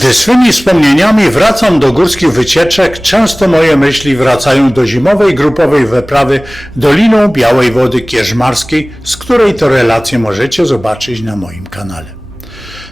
Gdy swymi wspomnieniami wracam do górskich wycieczek, często moje myśli wracają do zimowej grupowej wyprawy Doliną Białej Wody Kierzmarskiej, z której to relacje możecie zobaczyć na moim kanale.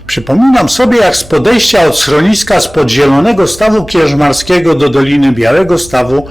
Przypominam sobie, jak z podejścia od schroniska spod Zielonego Stawu Kierzmarskiego do Doliny Białego Stawu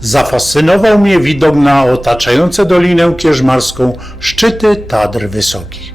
zafascynował mnie widok na otaczające Dolinę Kierzmarską szczyty Tatr Wysokich.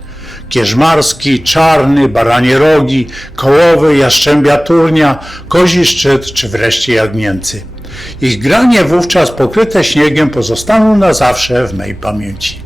Kierzmarski, Czarny, Baranie Rogi, Kołowy, Jaszczębia Turnia, Kozi Szczyt czy wreszcie Jagnięcy. Ich granie wówczas pokryte śniegiem pozostaną na zawsze w mej pamięci.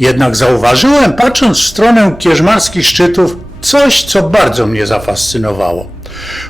Jednak zauważyłem, patrząc w stronę kierzmarskich szczytów, coś, co bardzo mnie zafascynowało.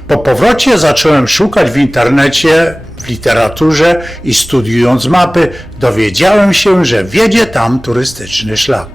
Po powrocie zacząłem szukać w internecie, w literaturze i studiując mapy, dowiedziałem się, że wiedzie tam turystyczny szlak.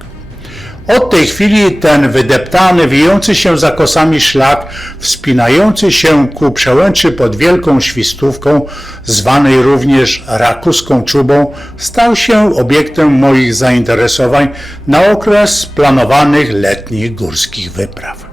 Od tej chwili ten wydeptany, wijący się za kosami szlak, wspinający się ku przełęczy pod Wielką Świstówką, zwanej również Rakuską Czubą, stał się obiektem moich zainteresowań na okres planowanych letnich górskich wypraw.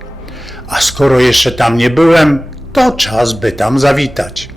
A skoro jeszcze tam nie byłem, to czas by tam zawitać.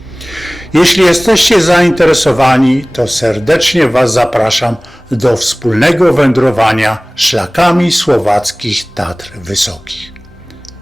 Jeśli jesteście zainteresowani, to serdecznie Was zapraszam do wspólnego wędrowania szlakami słowackich Tatr Wysokich.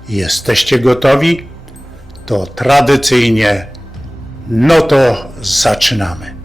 Jesteście gotowi? To tradycyjnie, no to zaczynamy.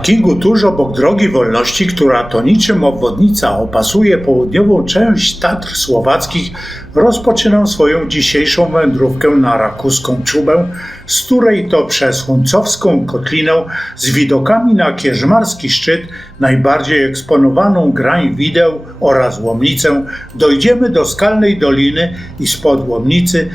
Parkingu tuż obok drogi wolności, która to niczym obwodnica opasuje południową część Tatr Słowackich, rozpoczynam swoją dzisiejszą wędrówkę na Rakuską Czubę, z której to przez Huncowską Kotlinę z widokami na Kierzmarski Szczyt, najbardziej eksponowaną grań wideł oraz Łomnicę, dojdziemy do Skalnej Doliny i spod Łomnicy,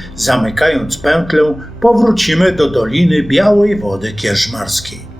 zamykając pętlę, powrócimy do Doliny Białej Wody Kierzmarskiej.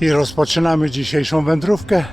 I rozpoczynamy dzisiejszą wędrówkę.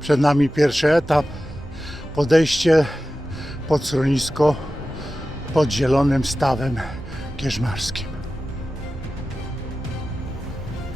Przed nami pierwszy etap. Podejście pod schronisko pod Zielonym Stawem Kierzmarskim.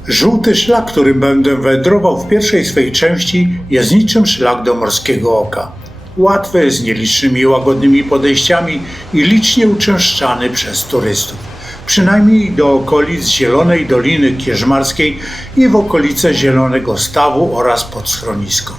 Żółty szlak, którym będę wędrował w pierwszej swej części, jest niczym szlak do morskiego oka. Łatwy, z nielicznymi łagodnymi podejściami i licznie uczęszczany przez turystów przynajmniej do okolic Zielonej Doliny Kierzmarskiej i w okolice Zielonego Stawu oraz pod schronisko.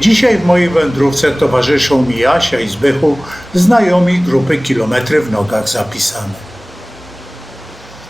Dzisiaj w mojej wędrówce towarzyszą mi Asia i Zbychu, znajomi grupy Kilometry w Nogach zapisane.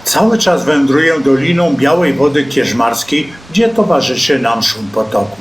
Cały czas wędruję doliną Białej Wody Kierzmarskiej, gdzie towarzyszy nam szum potoku.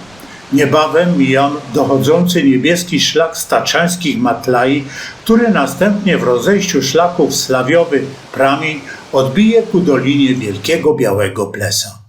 Niebawem mijam dochodzący niebieski szlak staczańskich matlai, który następnie w rozejściu szlaków Slawiowy Pramień odbije ku dolinie Wielkiego Białego Plesa.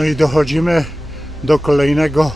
No i dochodzimy do kolejnego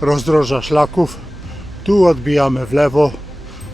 rozdroża szlaków. Tu odbijamy w lewo,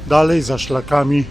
dalej za szlakami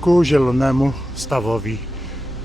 ku zielonemu stawowi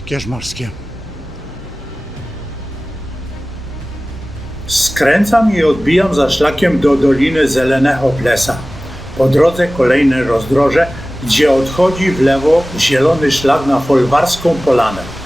kierzmarskiemu. Skręcam i odbijam za szlakiem do Doliny Zelenego Plesa. Po drodze kolejne rozdroże, gdzie odchodzi w lewo zielony szlak na Folwarską Polanę.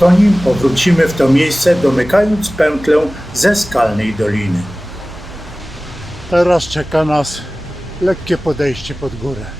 To nim powrócimy w to miejsce, domykając pętlę ze skalnej doliny. Teraz czeka nas lekkie podejście pod górę.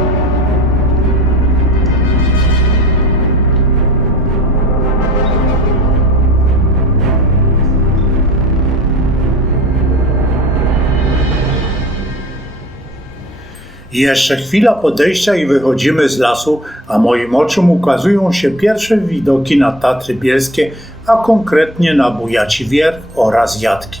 Jeszcze chwila podejścia i wychodzimy z lasu, a moim oczom ukazują się pierwsze widoki na Tatry Bielskie, a konkretnie na Bujaci Wierch oraz Jatki.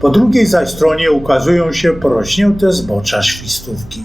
Po drugiej zaś stronie ukazują się porośnięte zbocza świstówki.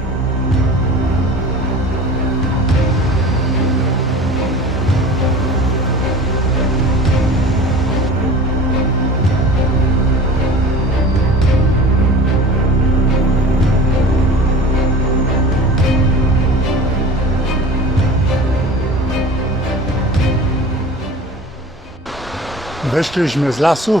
Wyszliśmy z lasu,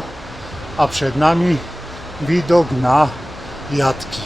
a przed nami widok na jatki.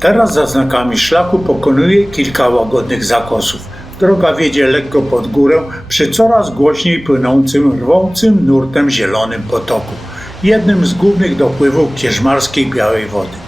Teraz za znakami szlaku pokonuje kilka łagodnych zakosów. Droga wiedzie lekko pod górę przy coraz głośniej płynącym, rwącym nurtem zielonym potoku, jednym z głównych dopływów kierzmarskiej Białej Wody.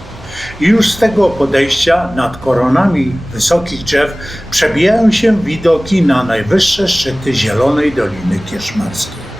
I już z tego podejścia nad koronami wysokich drzew przebijają się widoki na najwyższe szczyty Zielonej Doliny Kierzmarskiej.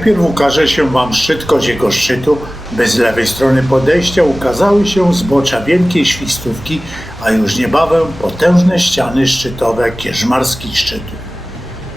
Najpierw ukaże się Wam szczyt koziego szczytu, by z lewej strony podejścia ukazały się zbocza wielkiej świstówki, a już niebawem potężne ściany szczytowe kierzmarskich szczytów.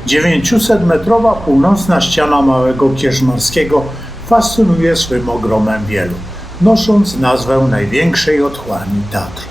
900-metrowa północna ściana Małego Kierzmarskiego fascynuje swym ogromem wielu, nosząc nazwę największej otchłani Tatr.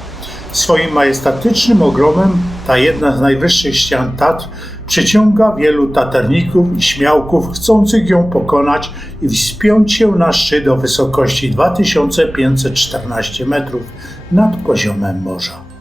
Swoim majestatycznym ogromem ta jedna z najwyższych ścian Tatr przyciąga wielu taterników i śmiałków chcących ją pokonać i wspiąć się na szczyt do wysokości 2514 metrów nad poziomem morza.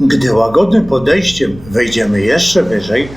Gdy łagodnym podejściem wejdziemy jeszcze wyżej,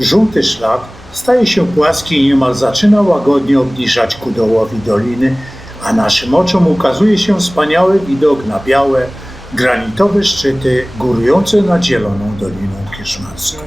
żółty szlak staje się płaski i niemal zaczyna łagodnie obniżać ku dołowi doliny, a naszym oczom ukazuje się wspaniały widok na białe, granitowe szczyty górujące nad zieloną doliną kierzmarską.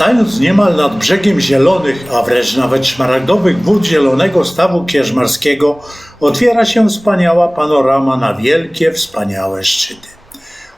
Stając niemal nad brzegiem zielonych, a wręcz nawet szmaragdowych wód zielonego stawu kierzmarskiego, otwiera się wspaniała panorama na wielkie, wspaniałe szczyty.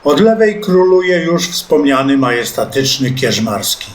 Od lewej króluje już wspomniany majestatyczny Kierzmarski.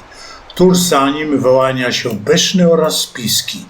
Tuż za nim wyłania się Pyszny oraz Spiski.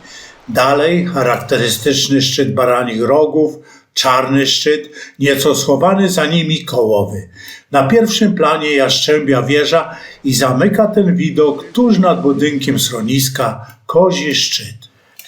Dalej charakterystyczny szczyt Baranich Rogów, czarny szczyt, nieco schowany za nimi kołowy. Na pierwszym planie jaszczębia wieża i zamyka ten widok tuż nad budynkiem schroniska Kozi Szczyt.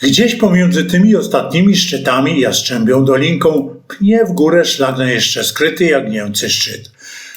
Gdzieś pomiędzy tymi ostatnimi szczytami i Jastrzębią Dolinką pnie w górę szlak na jeszcze skryty jagnięcy szczyt.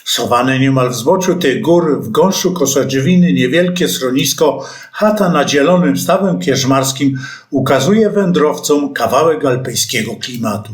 Schowane niemal w zboczu tych gór, w gąszczu kosodziewiny, niewielkie schronisko, chata nad zielonym stawem kierzmarskim ukazuje wędrowcom kawałek alpejskiego klimatu.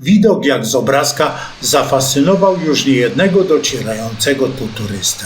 Widok jak z obrazka zafascynował już niejednego docierającego tu turystę.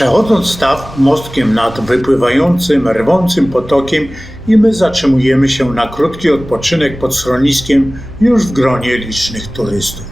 Przechodząc staw mostkiem nad wypływającym, rwącym potokiem i my zatrzymujemy się na krótki odpoczynek pod schroniskiem już w gronie licznych turystów.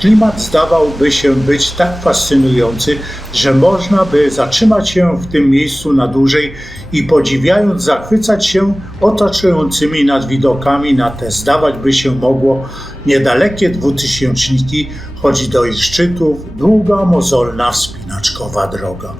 Klimat zdawałby się być tak fascynujący, że można by zatrzymać się w tym miejscu na dłużej i podziwiając zachwycać się otaczającymi nad widokami na te zdawać by się mogło niedalekie dwutysięczniki, choć do ich szczytów długa, mozolna, wspinaczkowa droga.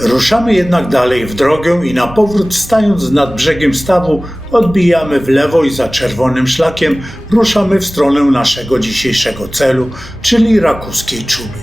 Ruszamy jednak dalej w drogę i na powrót stając nad brzegiem stawu odbijamy w lewo i za czerwonym szlakiem ruszamy w stronę naszego dzisiejszego celu, czyli Rakuskiej Czuby.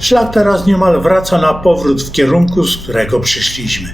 Szlak teraz niemal wraca na powrót w kierunku, z którego przyszliśmy.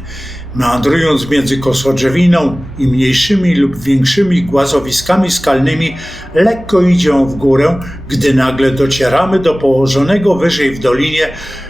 Meandrując między kosodrzewiną i mniejszymi lub większymi głazowiskami skalnymi, lekko idzie w górę, gdy nagle docieramy do położonego wyżej w dolinie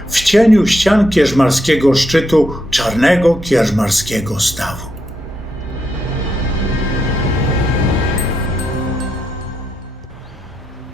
w cieniu ścian kierzmarskiego szczytu czarnego kierzmarskiego stawu.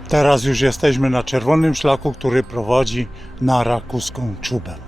Teraz już jesteśmy na czerwonym szlaku, który prowadzi na Rakuską Czubę.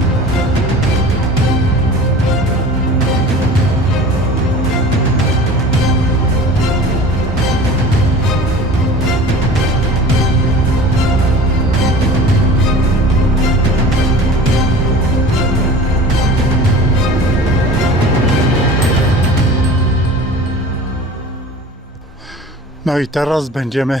No i teraz będziemy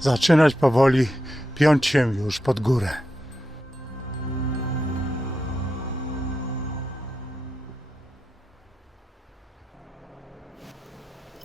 zaczynać powoli piąć się już pod górę.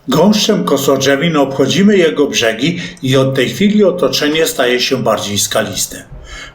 Gąszczem kosodrzewin obchodzimy jego brzegi i od tej chwili otoczenie staje się bardziej skaliste.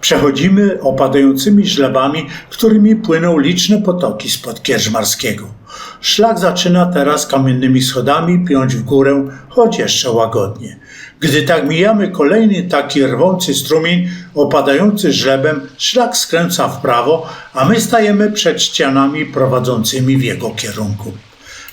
Przechodzimy opadającymi żlebami, którymi płyną liczne potoki spod Kierzmarskiego. Szlak zaczyna teraz kamiennymi schodami piąć w górę, choć jeszcze łagodnie. Gdy tak mijamy kolejny taki rwący strumień opadający żlebem, szlak skręca w prawo, a my stajemy przed ścianami prowadzącymi w jego kierunku.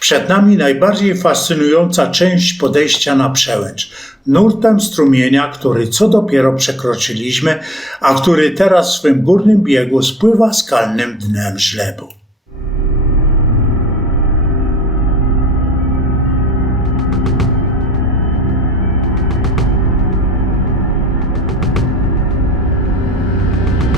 Przed nami najbardziej fascynująca część podejścia na przełęcz. Nurtem strumienia, który co dopiero przekroczyliśmy, a który teraz w swym górnym biegu spływa skalnym dnem żlebu.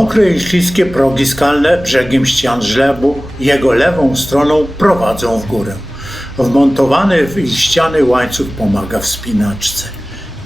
Mokre i śliskie progi skalne brzegiem ścian żlebu jego lewą stroną prowadzą w górę. Wmontowany w ich ściany łańcuch pomaga wspinaczce.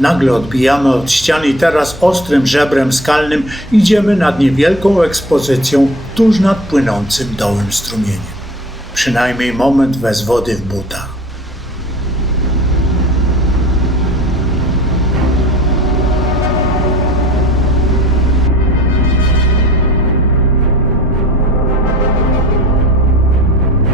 Nagle odbijamy od ścian i teraz ostrym żebrem skalnym idziemy nad niewielką ekspozycją tuż nad płynącym dołem strumieniem. Przynajmniej moment bez wody w butach.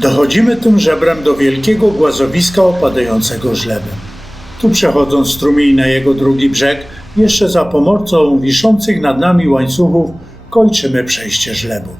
Dochodzimy tym żebrem do wielkiego głazowiska opadającego żlebem. Tu przechodząc strumień na jego drugi brzeg, jeszcze za pomocą wiszących nad nami łańcuchów kończymy przejście żlebu.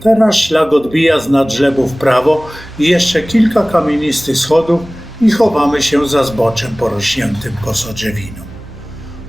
Teraz szlak odbija z nad żlebu w prawo i jeszcze kilka kamienistych schodów i chowamy się za zboczem porośniętym kosodrzewiną.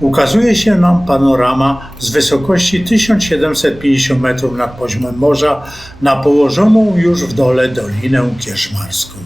Ukazuje się nam panorama z wysokości 1750 metrów nad poziomem morza na położoną już w dole Dolinę Kierzmarską.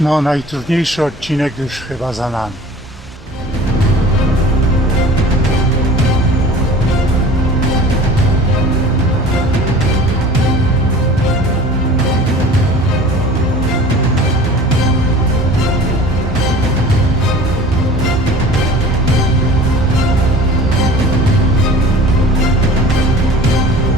No, najtrudniejszy odcinek już chyba za nami.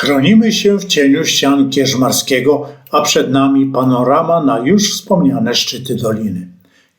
Chronimy się w cieniu ścian Kierzmarskiego, a przed nami panorama na już wspomniane szczyty doliny.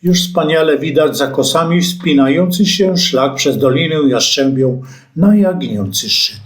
Już wspaniale widać za kosami wspinający się szlak przez Dolinę Jaszczębią na Jagniący szczyt.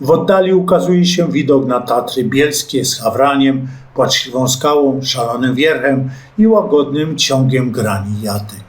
W oddali ukazuje się widok na Tatry Bielskie z Hawraniem, płaczliwą skałą, szalonym wierchem i łagodnym ciągiem grani jatek.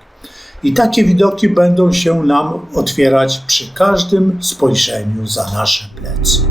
I takie widoki będą się nam otwierać przy każdym spojrzeniu za nasze plecy.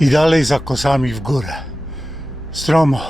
I dalej za kosami w górę. Stromo.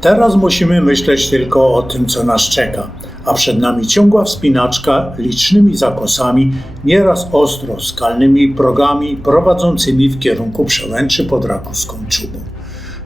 Teraz musimy myśleć tylko o tym, co nas czeka, a przed nami ciągła wspinaczka licznymi zakosami, nieraz ostro skalnymi progami prowadzącymi w kierunku przełęczy pod Rakowską Czubą.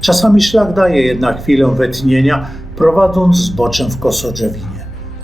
Czasami szlak daje jednak chwilę wetnienia, prowadząc zboczem w kosodrzewinie.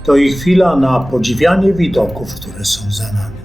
To i chwila na podziwianie widoków, które są za nami.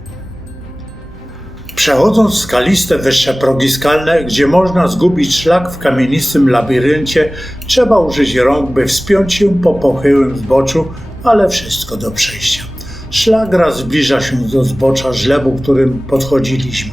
Przechodząc skaliste wyższe progi skalne, gdzie można zgubić szlak w kamienistym labiryncie, trzeba użyć rąk, by wspiąć się po pochyłym zboczu, ale wszystko do przejścia. Szlak raz zbliża się do zbocza żlebu, którym podchodziliśmy.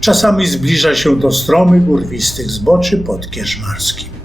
Czasami zbliża się do stromych, urwistych zboczy pod Kierzmarskim.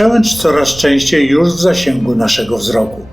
Przełęcz coraz częściej już w zasięgu naszego wzroku.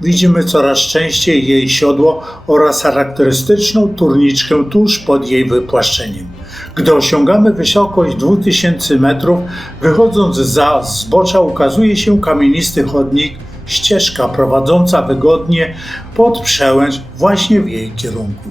Widzimy coraz częściej jej siodło oraz charakterystyczną turniczkę tuż pod jej wypłaszczeniem. Gdy osiągamy wysokość 2000 metrów, wychodząc za zbocza ukazuje się kamienisty chodnik, ścieżka prowadząca wygodnie pod przełęcz właśnie w jej kierunku.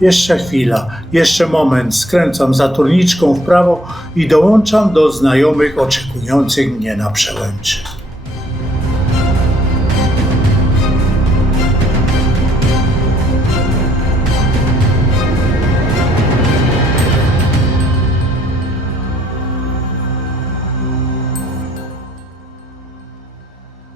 Jeszcze chwila, jeszcze moment, skręcam za turniczką w prawo i dołączam do znajomych oczekujących mnie na przełęczy.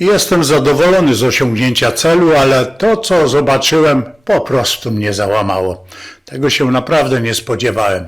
Jestem zadowolony z osiągnięcia celu, ale to, co zobaczyłem, po prostu mnie załamało. Tego się naprawdę nie spodziewałem.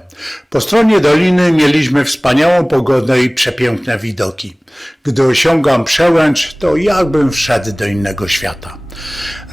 Po stronie doliny mieliśmy wspaniałą pogodę i przepiękne widoki. Gdy osiągam przełęcz, to jakbym wszedł do innego świata.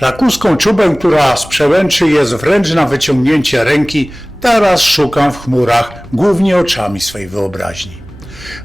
Rakuską czubę, która z przełęczy jest wręcz na wyciągnięcie ręki, teraz szukam w chmurach, głównie oczami swej wyobraźni.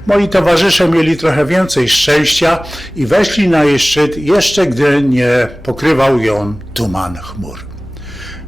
Moi towarzysze mieli trochę więcej szczęścia i weszli na jej szczyt jeszcze gdy nie pokrywał ją tuman chmur.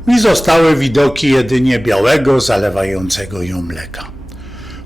Mi zostały widoki jedynie białego, zalewającego ją mleka.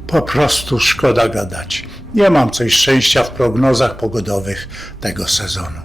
Po prostu szkoda gadać. Nie mam coś szczęścia w prognozach pogodowych tego sezonu.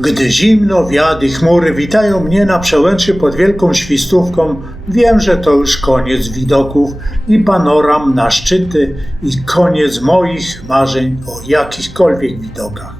Gdy zimno, wiatr i chmury witają mnie na przełęczy pod wielką świstówką, wiem, że to już koniec widoków i panoram na szczyty i koniec moich marzeń o jakichkolwiek widokach.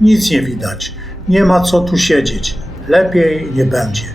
Nic nie widać, nie ma co tu siedzieć, lepiej nie będzie.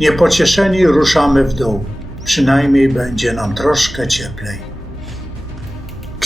Niepocieszeni ruszamy w dół, przynajmniej będzie nam troszkę cieplej.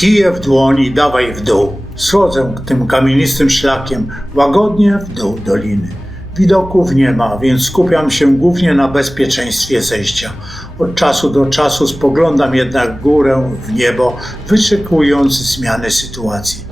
Kije w dłoni, dawaj w dół. Schodzę tym kamienistym szlakiem, łagodnie w dół doliny. Widoków nie ma, więc skupiam się głównie na bezpieczeństwie zejścia. Od czasu do czasu spoglądam jednak górę, w niebo, wyczekując zmiany sytuacji.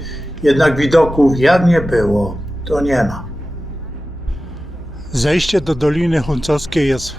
Jednak widoków jak nie było, to nie ma. Zejście do Doliny Huncowskiej jest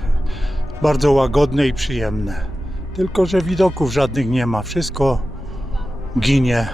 bardzo łagodne i przyjemne. Tylko, że widoków żadnych nie ma. Wszystko ginie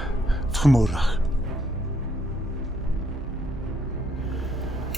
w chmurach.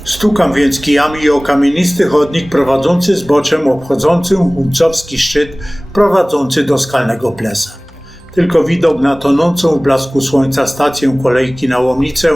Stukam więc kijami o kamienisty chodnik prowadzący zboczem obchodzącym Huncowski szczyt prowadzący do skalnego plesa. Tylko widok na tonącą w blasku słońca stację kolejki na Łomnicę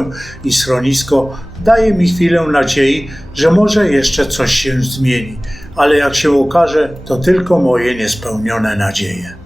i schronisko daje mi chwilę nadziei, że może jeszcze coś się zmieni, ale jak się okaże, to tylko moje niespełnione nadzieje.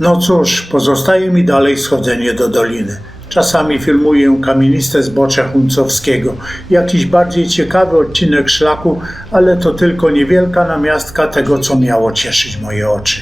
No cóż, pozostaje mi dalej schodzenie do doliny. Czasami filmuję kamieniste zbocze Huncowskiego, jakiś bardziej ciekawy odcinek szlaku, ale to tylko niewielka namiastka tego, co miało cieszyć moje oczy.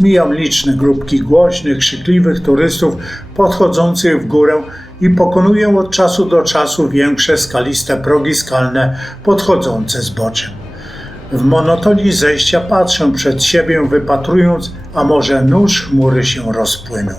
Mijam liczne grupki głośnych, krzykliwych turystów podchodzących w górę i pokonuję od czasu do czasu większe skaliste progi skalne podchodzące zboczem. W monotonii zejścia patrzę przed siebie, wypatrując, a może nóż chmury się rozpłynął.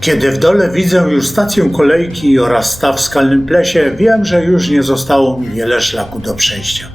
Kiedy w dole widzę już stację kolejki oraz staw w skalnym plesie, wiem, że już nie zostało mi wiele szlaku do przejścia.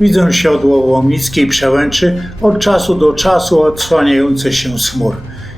Widzę siodło łomnickiej przełęczy od czasu do czasu odsłaniające się z chmur,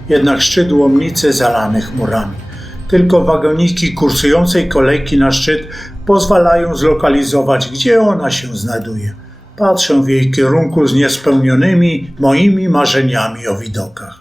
jednak szczyt łomnicy zalany chmurami. Tylko wagoniki kursującej kolejki na szczyt pozwalają zlokalizować, gdzie ona się znajduje. Patrzę w jej kierunku z niespełnionymi moimi marzeniami o widokach.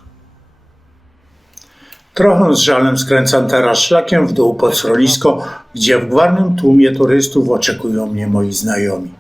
Trochę z żalem skręcam teraz szlakiem w dół pod schronisko, gdzie w gwarnym tłumie turystów oczekują mnie moi znajomi.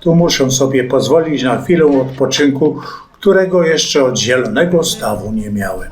Tu muszę sobie pozwolić na chwilę odpoczynku, którego jeszcze od zielonego stawu nie miałem.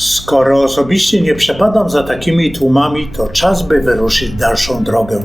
Skoro osobiście nie przepadam za takimi tłumami, to czas by wyruszyć dalszą drogę.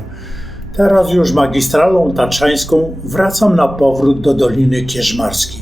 Teraz już magistralą tatrzańską wracam na powrót do Doliny Kierzmarskiej.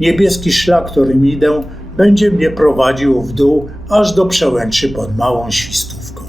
Niebieski szlak, którym idę, będzie mnie prowadził w dół aż do przełęczy pod Małą Świstówką.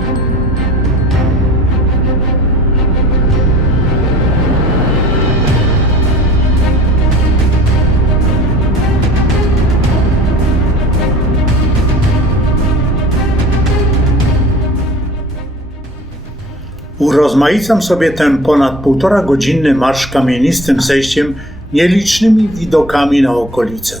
Urozmaicam sobie ten ponad półtora godzinny marsz kamienistym zejściem nielicznymi widokami na okolice.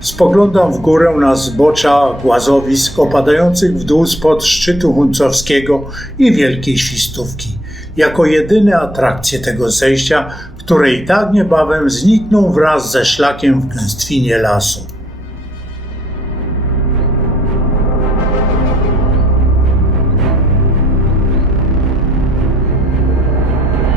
Spoglądam w górę na zbocza głazowisk opadających w dół spod szczytu Huncowskiego i Wielkiej Świstówki, jako jedyne atrakcje tego zejścia, które i tak niebawem znikną wraz ze szlakiem w gęstwinie lasu.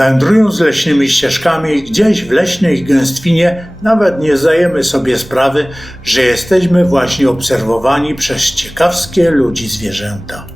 Wędrując leśnymi ścieżkami, gdzieś w leśnej gęstwinie, nawet nie zdajemy sobie sprawy, że jesteśmy właśnie obserwowani przez ciekawskie ludzi zwierzęta.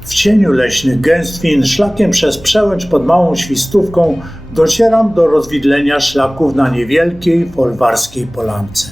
W cieniu leśnych gęstwin, szlakiem przez przełęcz pod Małą Świstówką, docieram do rozwidlenia szlaków na niewielkiej folwarskiej polance.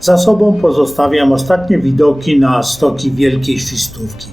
Za sobą pozostawiam ostatnie widoki na stoki Wielkiej Świstówki.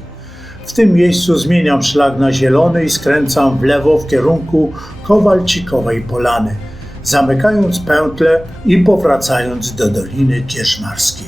W tym miejscu zmieniam szlak na zielony i skręcam w lewo w kierunku Kowalcikowej Polany, zamykając pętlę i powracając do Doliny Kierzmarskiej.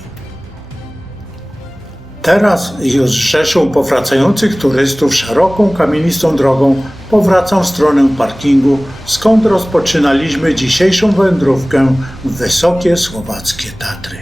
Teraz już rzeszą powracających turystów szeroką kamienistą drogą powracam w stronę parkingu, skąd rozpoczynaliśmy dzisiejszą wędrówkę w wysokie słowackie Tatry.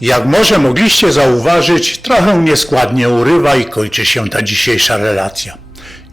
Jak może mogliście zauważyć, trochę nieskładnie urywa i kończy się ta dzisiejsza relacja.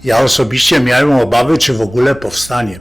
Ja osobiście miałem obawy, czy w ogóle powstanie.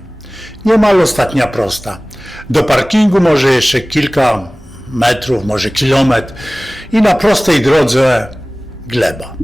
Niemal ostatnia prosta. Do parkingu może jeszcze kilka metrów, może kilometr i na prostej drodze gleba.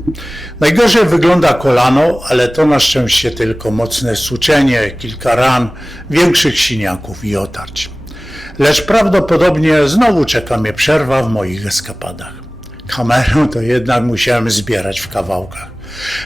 Najgorzej wygląda kolano, ale to na szczęście tylko mocne suczenie, kilka ran, większych siniaków i otarć. Lecz prawdopodobnie znowu czeka mnie przerwa w moich eskapadach. Kamerę to jednak musiałem zbierać w kawałkach.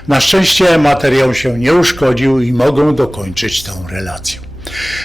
Na szczęście materiał się nie uszkodził i mogą dokończyć tę relację.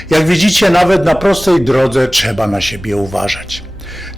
Jak widzicie, nawet na prostej drodze trzeba na siebie uważać.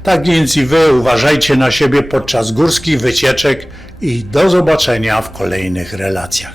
Tak więc i wy uważajcie na siebie podczas górskich wycieczek i do zobaczenia w kolejnych relacjach.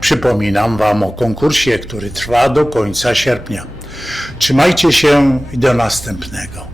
Przypominam Wam o konkursie, który trwa do końca sierpnia. Trzymajcie się i do następnego.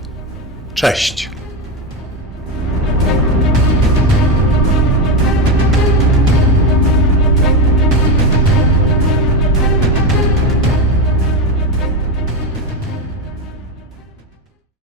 Cześć.